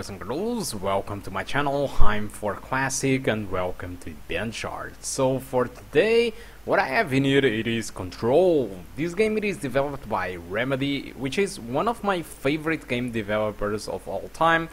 Boys and girls, welcome to my channel, I'm for Classic and welcome to Benchart. So for today, what I have in here it is Control. This game it is developed by Remedy, which is one of my favorite game developers of all time.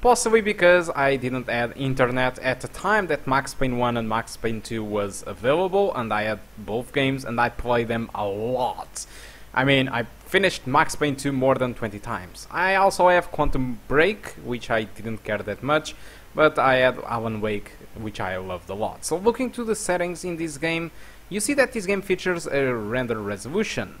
Possibly because I didn't have internet at the time that Max Payne 1 and Max Payne 2 was available and I had both games and I played them a lot. I mean, I finished Max Payne 2 more than 20 times. I also have Quantum Break, which I didn't care that much, but I had Alan Wake, which I loved a lot. So looking to the settings in this game, you see that this game features a render resolution,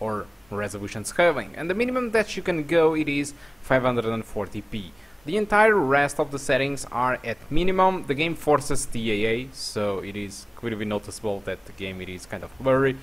or resolution scaling, and the minimum that you can go it is 540p. The entire rest of the settings are at minimum. The game forces TAA, so it is clearly noticeable that the game it is kind of blurry.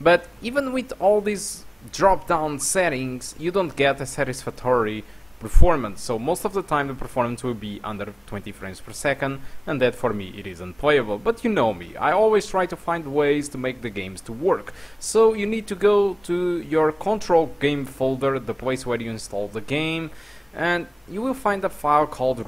But even with all these drop-down settings, you don't get a satisfactory performance. So most of the time the performance will be under 20 frames per second, and that for me it is unplayable. But you know me, I always try to find ways to make the games to work. So you need to go to your control game folder, the place where you install the game, and you will find a file called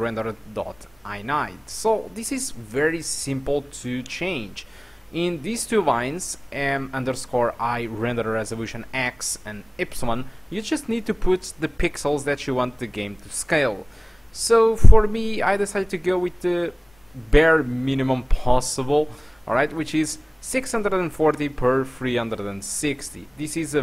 render.ini. So this is very simple to change. In these two lines, m underscore i render resolution x and y, you just need to put the pixels that you want the game to scale. So for me, I decided to go with the bare minimum possible, alright, which is 640 per 360. This is a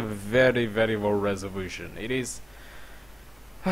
very, very low resolution. It is...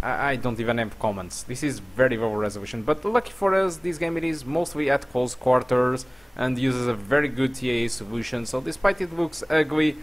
I don't even have comments. This is very low resolution, but lucky for us, this game it is mostly at close quarters and uses a very good TAA solution, so despite it looks ugly,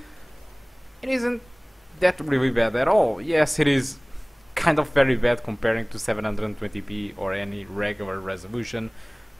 it isn't that really bad at all. Yes, it is kind of very bad comparing to 720p or any regular resolution,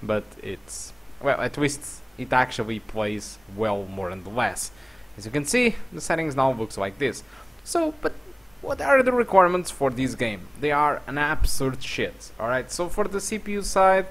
but it's, well, at least it actually plays well more and less. As you can see, the settings now looks like this. So, but what are the requirements for this game? They are an absurd shit, alright? So for the CPU side,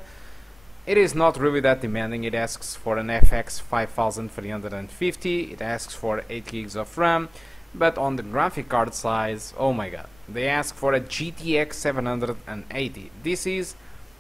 it is not really that demanding. It asks for an FX 5350, it asks for 8 gigs of RAM, but on the graphic card size, oh my god, they ask for a GTX 780. This is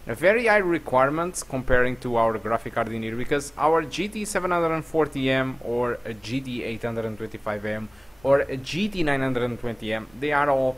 a very high requirement comparing to our graphic card in here because our GT 740M or a GT 825M or a GT920M, they are all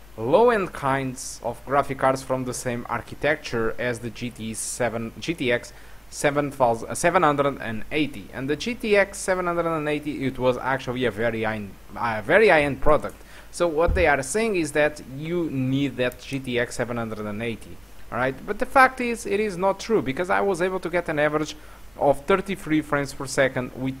low-end kinds of graphic cards from the same architecture as the GT 7, GTX 7000, uh, 780 and the GTX 780 it was actually a very high, uh, very high-end product. So what they are saying is that you need that GTX 780 alright? But the fact is it is not true because I was able to get an average of 33 frames per second with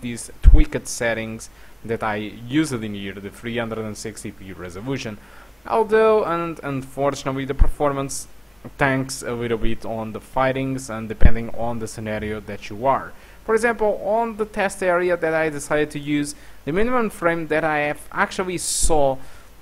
these tweaked settings that I used in here, the 360p resolution. Although, and unfortunately, the performance tanks a little bit on the fightings and depending on the scenario that you are. For example, on the test area that I decided to use, the minimum frame that I have actually saw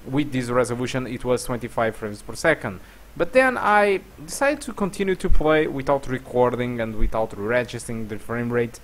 with this resolution, it was 25 frames per second. But then I decided to continue to play without recording and without registering the frame rate.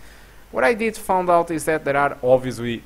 What I did found out is that there are obviously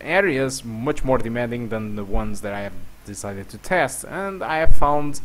areas much more demanding than the ones that I have decided to test and I have found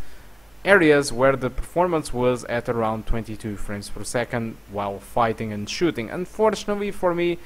areas where the performance was at around 22 frames per second while fighting and shooting. Unfortunately for me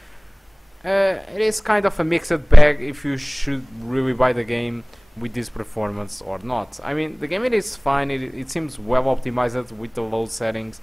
uh, it is kind of a mixed bag if you should really buy the game with this performance or not. I mean the game it is fine, it, it seems well optimized with the low settings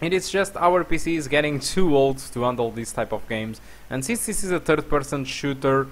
it is just our PC is getting too old to handle this type of games and since this is a third person shooter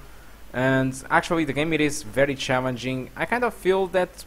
and actually the game it is very challenging. I kind of feel that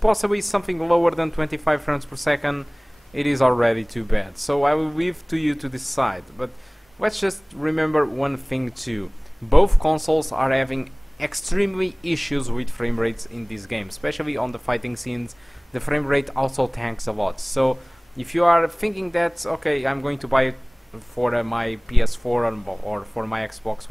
possibly something lower than 25 frames per second it is already too bad. So I will leave to you to decide but let's just remember one thing too. Both consoles are having extremely issues with frame rates in this game especially on the fighting scenes. The frame rate also tanks a lot. So if you are thinking that okay I'm going to buy it for uh, my PS4 or, or, for my Xbox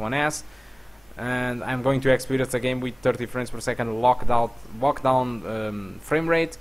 One S and I'm going to experience a game with 30 frames per second locked out lockdown um, frame rate.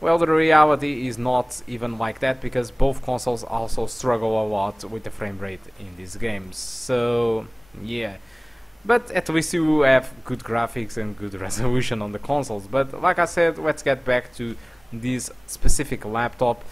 Well the reality is not even like that because both consoles also struggle a lot with the frame rate in these games. So yeah. But at least you have good graphics and good resolution on the consoles. But like I said, let's get back to this specific laptop.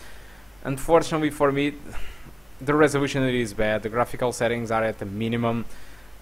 Unfortunately for me, the resolution is bad, the graphical settings are at the minimum,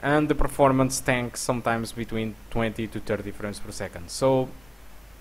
and the performance tanks sometimes between 20 to 30 frames per second. So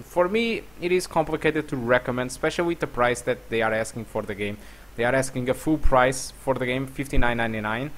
for me, it is complicated to recommend, especially with the price that they are asking for the game. They are asking a full price for the game, 59.99.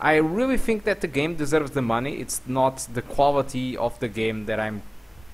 I really think that the game deserves the money. It's not the quality of the game that I'm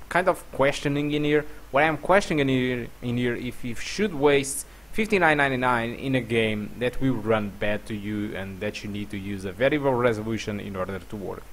kind of questioning in here. What I'm questioning in here, in here if you should waste 59.99 in a game that will run bad to you and that you need to use a very low resolution in order to work.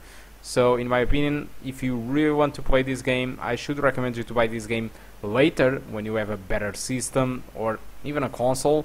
So in my opinion, if you really want to play this game, I should recommend you to buy this game later when you have a better system or even a console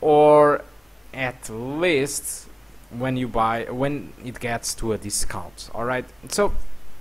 or at least when you buy when it gets to a discount all right so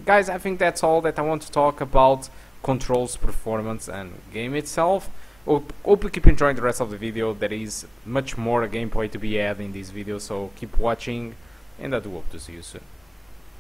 guys i think that's all that i want to talk about controls performance and game itself hope, you keep enjoying the rest of the video there is much more gameplay to be had in this video so keep watching and i do hope to see you soon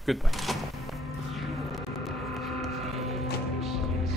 goodbye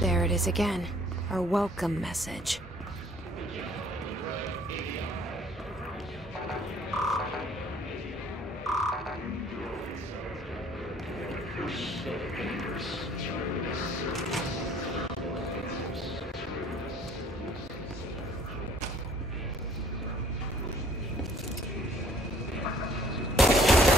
There it is again. Our welcome message.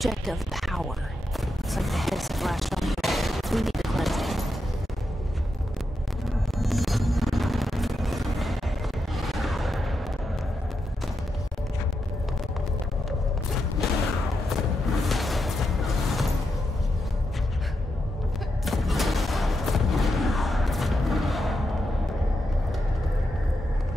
Object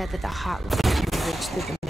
said that the hotline reached through the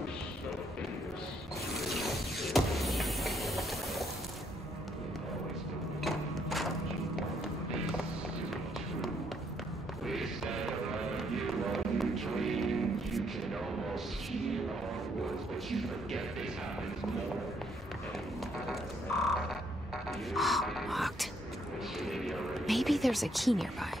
there's a key nearby.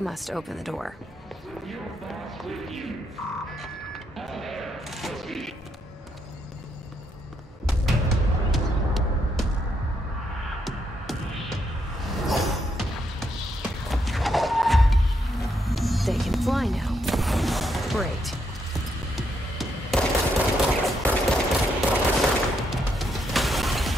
Must open the door.